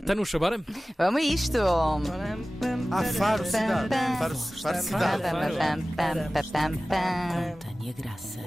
Está no bora? Vamos a isto. Ah, Faro, cidade. Faro, Faro, cidade. Tânia Graça.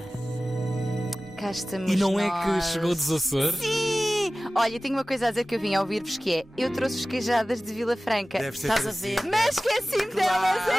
Cá estamos E não é nós. que chegou dos Açores? Sim! Olha, tenho uma coisa a dizer que eu vim a ouvir-vos que é eu trouxe os queijadas de Vila Franca. Deve ser Estás a ver? Mas esqueci-me delas casa!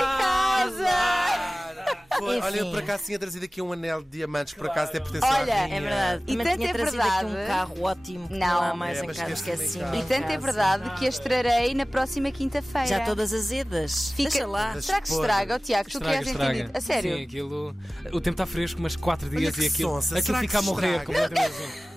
Foi, olha, eu Enfim. por acaso tinha trazido aqui um anel de diamantes, por acaso até pertence à Olha, rainha. É verdade. E tanto tinha é trazido verdade- aqui um carro ótimo que Não. não há mais É, em mas casa. esqueci-me em Esqueci-me. casa. E tanto é verdade que as trarei na próxima quinta-feira. Já todas azedas. Fica- Deixa lá. Mas Será que podre. estraga, oh, Tiago? Tu que Estraga, és estraga. entendido? A sério? Sim, aquilo. O tempo está fresco, mas 4 dias que e aquilo. sonsa, aquilo fica a que morrer estraga? completamente.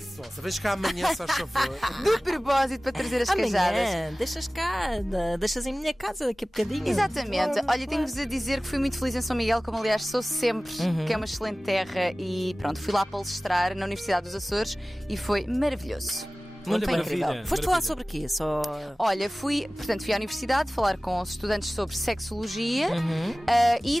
Sonsa, Vens cá amanhã, só favor. De propósito para trazer as queijadas. Amanhã, deixas cá, deixas em minha casa daqui a bocadinho. Exatamente. Olha, tenho-vos a dizer que fui muito feliz em São Miguel, como aliás sou sempre, Uhum. que é uma excelente terra. E pronto, fui lá palestrar na Universidade dos Açores e foi maravilhoso. Muito Olha, incrível. maravilha, Foste falar maravilha. sobre quê? Só. Olha, fui, portanto, fui à universidade falar com os estudantes sobre sexologia Uhum. ah, e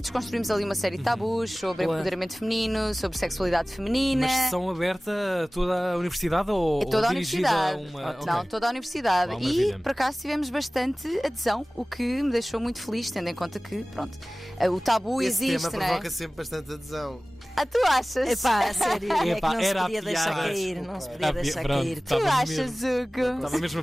desconstruímos ali uma série de tabus sobre Boa. empoderamento feminino, sobre sexualidade feminina. Mas são aberta a toda a universidade ou, É toda ou a universidade. a uma. Não, Ok. toda a universidade. Ah, e por acaso tivemos bastante adesão, o que me deixou muito feliz, tendo em conta que, pronto, ah, o tabu Esse existe, tema não é? provoca sempre bastante adesão. Ah, tu achas? Epá, a sério, é que não se era podia deixar piada. cair. Não se podia deixar pronto, cair. tu achas. Hugo? Estava mesmo a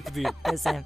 pedir. Pois é.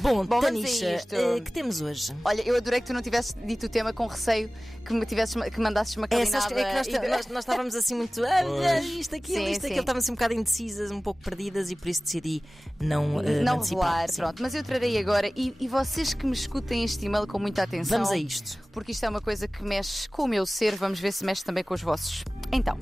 Bom, Bom, Tanisha, eh, que temos hoje? Olha, eu adorei que tu não tivesses dito o tema com receio que me tivesses, que mandasses uma É, caminhada. sabes que- é que nós, e- nós- nós estávamos assim muito. Ah, isto, aquilo, Sim, isto, sim. aquilo. Estávamos assim um bocado indecisas, um pouco perdidas e por isso decidi não. eh, não revelar, Sim. pronto, mas eu trarei agora e, e vocês que me escutem este e-mail com muita atenção. Vamos a isto. porque isto é uma coisa que mexe com o meu ser, vamos ver se mexe também com os vossos. Então,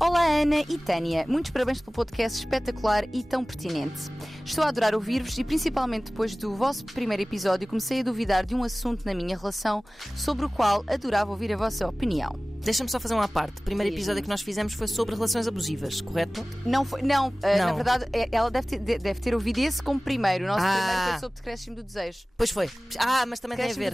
olá Ana e Tânia, muitos parabéns pelo podcast espetacular e tão pertinente. Estou a adorar ouvir-vos e principalmente depois do vosso primeiro episódio comecei a duvidar de um assunto na minha relação sobre o qual adorava ouvir a vossa opinião. Deixa-me só fazer uma parte. O primeiro episódio que nós fizemos foi sobre relações abusivas, correto? Não, foi, não, eh, Não. na verdade eh, ela deve ter, de- deve ter ouvido esse como primeiro. O nosso Ah. primeiro foi sobre decréscimo do desejo. Pois foi. Ah, mas também tem a Cresce-me ver.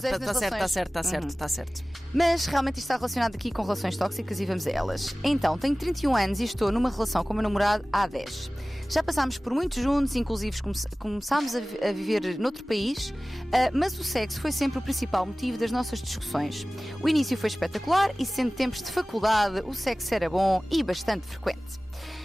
desejo Está nas certo, está relações. certo, está certo, Uhum. está certo. Mas realmente isto está relacionado aqui com relações tóxicas e vamos a elas. Então, tenho 31 anos e estou numa relação com o meu namorado há 10. Já passámos por muitos juntos, inclusive come- começámos a, vi- a viver noutro país, ah, mas o sexo foi sempre o principal motivo das nossas discussões. O início foi espetacular e, sendo tempos de faculdade, o sexo era bom e bastante frequente.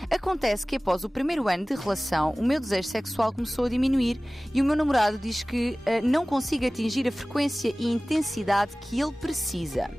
Acontece que após o primeiro ano de relação, o meu desejo sexual começou a diminuir e o meu namorado diz que ah, não consigo atingir a frequência e intensidade que ele precisa.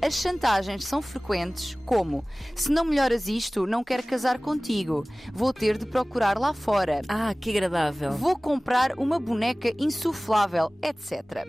As chantagens são frequentes, como: se não melhoras isto, não quero casar contigo, vou ter de procurar lá fora, Ah, que agradável. vou comprar uma boneca insuflável, etc.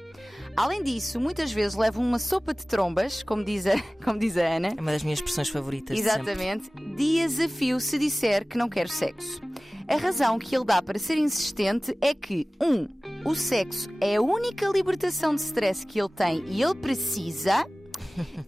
Além disso, muitas vezes levo uma sopa de trombas, como diz a, como diz a Ana, É uma das minhas expressões favoritas. de sempre. Exatamente. Dias a fio se disser que não quero sexo. A razão que ele dá para ser insistente é que, um, o sexo é a única libertação de stress que ele tem e ele precisa.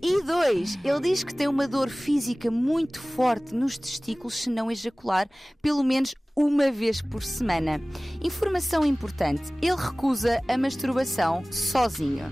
E dois, ele diz que tem uma dor física muito forte nos testículos se não ejacular pelo menos uma vez por semana. Informação importante: ele recusa a masturbação sozinho.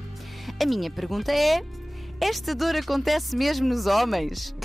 A minha pergunta é: esta dor acontece mesmo nos homens?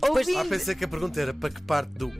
Pois- Ah, pensei que a pergunta era para que parte do.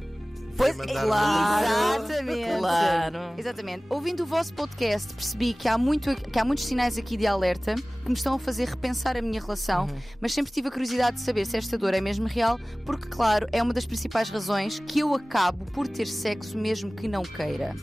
Pois, mandar claro. Exatamente. Claro. Exatamente. Ouvindo o vosso podcast, percebi que há, muito, que há muitos sinais aqui de alerta que me estão a fazer repensar a minha relação, Uhum. mas sempre tive a curiosidade de saber se esta dor é mesmo real, porque, claro, é uma das principais razões que eu acabo por ter sexo mesmo que não queira.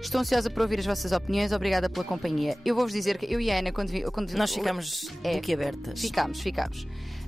Estou ansiosa por ouvir as vossas opiniões, obrigada pela companhia. Eu vou-vos dizer que eu e a Ana, quando vi. Quando Nós ficamos É. boquiabertas. Ficámos, ficámos.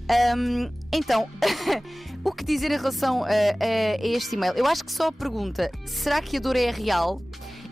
Ahm, então, o que dizer em relação a, a- este e-mail? Eu acho que só a pergunta, será que a dor é real?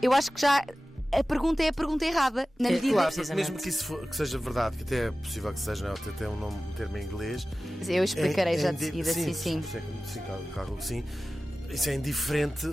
Eu acho que já a pergunta é a pergunta errada, na É, medida Claro, porque Precisamente. mesmo que isso for- que seja verdade, que até é possível que seja, não é? Tem um, nome, um termo em inglês. Eu explicarei é- é já de indi- seguida, sim, sim. Sim, sim, claro, claro que sim. Isso é indiferente.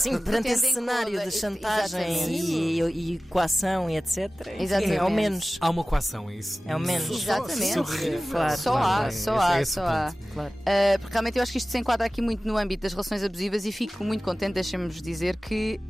Sim, perante esse cenário conta- de chantagem Exatamente. e, e coação e etc. Exatamente. É ao menos. Há uma coação, é isso? É o menos. Exatamente. Sorrir, Claro. Só Claro, há, só Esse- há, esse só há. Claro. Uh, porque realmente eu acho que isto se enquadra aqui muito no âmbito das relações abusivas e fico muito contente, deixem-nos dizer que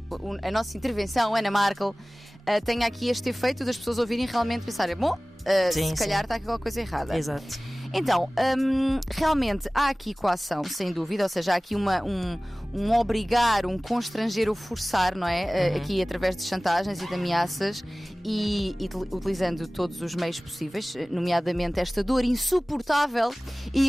a nossa intervenção, Ana Markel, uh, tenha aqui este efeito das pessoas ouvirem realmente pensarem, bom, uh, Sim, se sim. calhar está aqui alguma coisa errada. Exato. Então, hum, realmente há aqui coação, sem dúvida, ou seja, há aqui uma, um, um obrigar, um constranger, o forçar, não é? Uh, Aqui através de chantagens e de ameaças e, e utilizando todos os meios possíveis, eh, nomeadamente esta dor insuportável e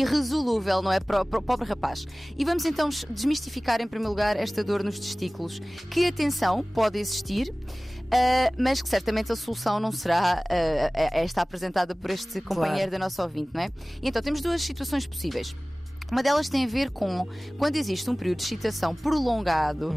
irresolúvel, não é? Para o, para o pobre rapaz. E vamos então desmistificar, em primeiro lugar, esta dor nos testículos, que, atenção, pode existir. Uh, mas que certamente a solução não será uh, esta apresentada por este companheiro da nossa ouvinte, não é? E então temos duas situações possíveis. Uma delas tem a ver com quando existe um período de excitação prolongado,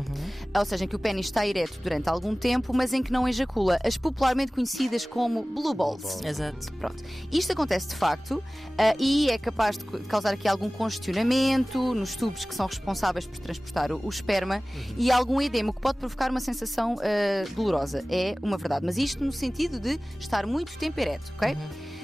ou seja, em que o pênis está ereto durante algum tempo, mas em que não ejacula, as popularmente conhecidas como blue balls. Exato. Pronto. Isto acontece de facto ah, e é capaz de causar aqui algum congestionamento nos tubos que são responsáveis por transportar o, o esperma e algum edema que pode provocar uma sensação ah, dolorosa. É uma verdade. Mas isto no sentido de estar muito tempo ereto, ok?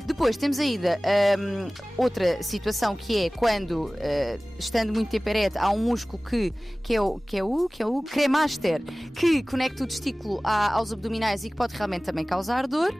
Depois temos ainda hum, outra situação que é quando, ah, estando muito tempo ereto, há um músculo que, que, é o, que é o que é o cremaster, que conecta o testículo a- aos abdominais e que pode realmente também causar dor.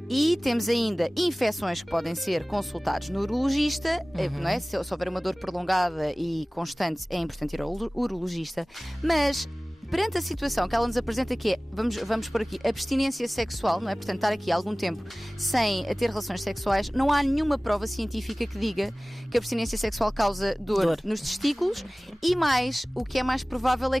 E temos ainda infecções que podem ser consultados no urologista, eh, não é? Se, se houver uma dor prolongada e constante, é importante ir ao uro- urologista. Mas perante a situação que ela nos apresenta, que é, vamos, vamos por aqui, abstinência sexual, não é? Portanto, estar aqui algum tempo sem ter relações sexuais, não há nenhuma prova científica que diga que a abstinência sexual causa dor, Dor. nos testículos. E mais, o que é mais provável é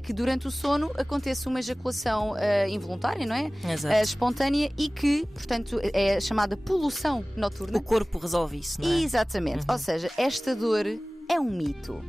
que durante o sono aconteça uma ejaculação ah, involuntária, não é? Exato. Ah, espontânea e que, portanto, é chamada poluição noturna. O corpo resolve isso, não é? Exatamente. Ou seja, esta dor é um mito.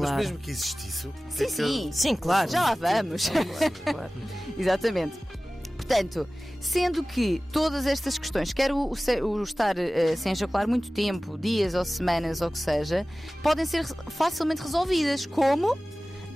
Mas Claro. mesmo que existisse. Sim, é que- sim. Sim, claro. Já lá vamos. Claro. Exatamente. Portanto, sendo que todas estas questões, quer o, o o estar eh, sem ejacular muito tempo, dias ou semanas ou o que seja, podem ser facilmente resolvidas, como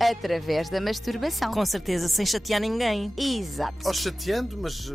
através da masturbação. Com certeza, sem chatear ninguém. Exato. Ou chateando, mas.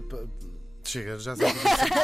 Uh, Chega, já sabe.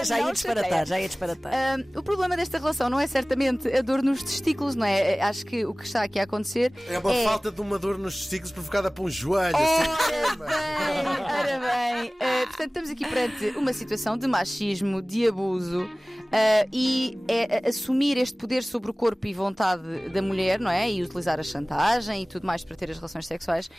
já ia disparatar, já ia disparatar. Ahm, o problema desta relação não é certamente a dor nos testículos, não é? Acho que o que está aqui a acontecer É uma falta de uma dor nos testículos provocada por um joelho. Ora assim. bem, ora bem. Eh, portanto, estamos aqui perante uma situação de machismo, de abuso eh, e é assumir este poder sobre o corpo e vontade da mulher, não é? E utilizar a chantagem e tudo mais para ter as relações sexuais.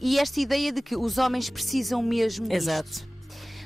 E esta ideia de que os homens precisam mesmo. disto.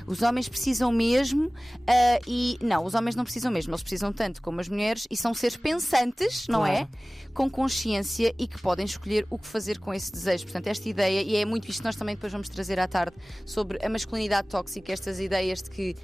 Os homens precisam mesmo ah, e não, os homens não precisam mesmo, eles precisam tanto como as mulheres e são seres pensantes, não Claro. é? Com consciência e que podem escolher o que fazer com esse desejo. Portanto, esta ideia, e é muito isto que nós também depois vamos trazer à tarde sobre a masculinidade tóxica, estas ideias de que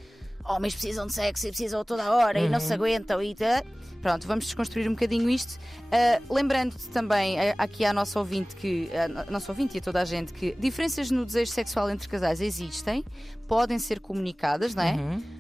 homens precisam de sexo e precisam toda a hora e não se aguentam e tá. Pronto, vamos desconstruir um bocadinho isto. Ah, Lembrando-te também ah, aqui à nossa ouvinte que a nossa ouvinte e a toda a gente que diferenças no desejo sexual entre casais existem, podem ser comunicadas, não é?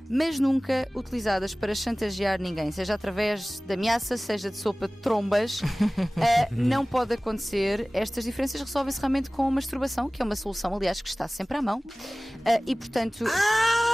Mas nunca utilizadas para chantagear ninguém, seja através de ameaça, seja de sopa de trombas. Ah, não pode acontecer. Estas diferenças resolvem-se realmente com a masturbação, que é uma solução, aliás, que está sempre à mão. Ah, e portanto. Ah,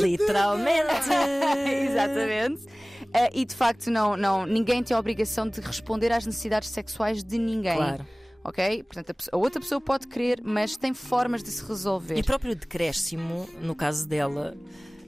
Literalmente. Exatamente. Ah, e de facto, não, não, ninguém tem a obrigação de responder às necessidades sexuais de ninguém. Claro. Ok? Portanto, a, pessoa- a outra pessoa pode querer, mas tem formas de se resolver. E próprio decréscimo, no caso dela,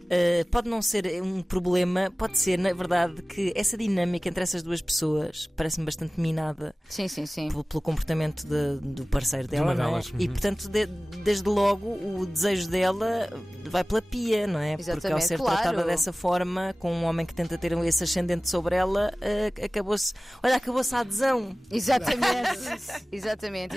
eh, pode não ser um problema, pode ser, na verdade, que essa dinâmica entre essas duas pessoas parece-me bastante minada Sim, sim, sim. pelo, pelo comportamento de- do parceiro dela. é? delas, E uhum. portanto, de- desde logo, o desejo dela vai pela pia, não é? Porque ao Exatamente, ser claro. tratada dessa forma, com um homem que tenta ter esse ascendente sobre ela, eh, acabou-se. Olha, acabou-se a adesão. Exatamente, exatamente,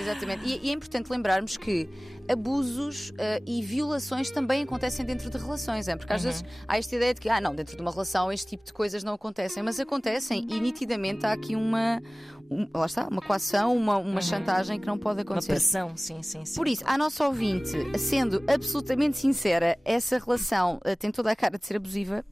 exatamente. E, e é importante lembrarmos que abusos eh, e violações também acontecem dentro de relações, é? porque às vezes há esta ideia de que, ah, não, dentro de uma relação este tipo de coisas não acontecem, mas acontecem e nitidamente há aqui uma, um- lá está, uma coação, uma, uma chantagem que não pode Uma acontecer. pressão, sim, sim, sim. Por isso, à nossa ouvinte, sendo absolutamente sincera, essa relação eh, tem toda a cara de ser abusiva.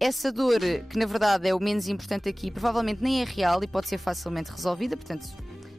Essa dor, que na verdade é o menos importante aqui, provavelmente nem é real e pode ser facilmente resolvida, portanto,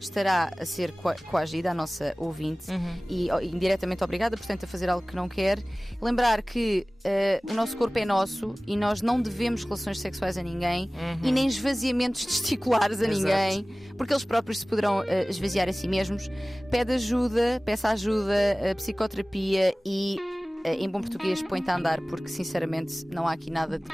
estará a ser coa- coagida a nossa ouvinte e ó, indiretamente obrigada, portanto, a fazer algo que não quer. Lembrar que eh, o nosso corpo é nosso e nós não devemos relações sexuais a ninguém e nem esvaziamentos testiculares a Exato. ninguém, porque eles próprios se poderão eh, esvaziar a si mesmos. Pede ajuda, peça ajuda, psicoterapia e. eh, Em bom português, põe-te a andar, porque sinceramente não há aqui nada de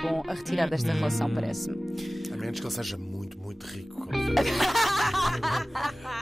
bom a retirar desta relação, parece-me. A menos que ele seja muito, muito rico.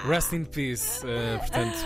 Rest in peace, eh, portanto,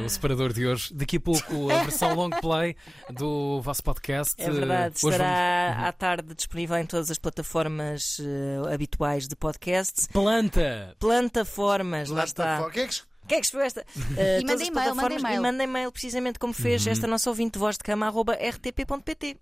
o, o separador de hoje. Daqui a pouco a versão long play do vosso podcast. É verdade, hoje estará à tarde disponível em todas as plataformas eh, habituais de podcasts. vamos- Planta! Plataformas, lá está. O que é que Quem é que escreveu esta? Uh, E manda e-mail, manda e-mail. E manda e-mail, precisamente como fez esta nossa ouvinte, voz de cama, arroba rtp.pt.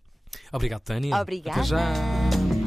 Obrigado, Tânia. Obrigada. Até já.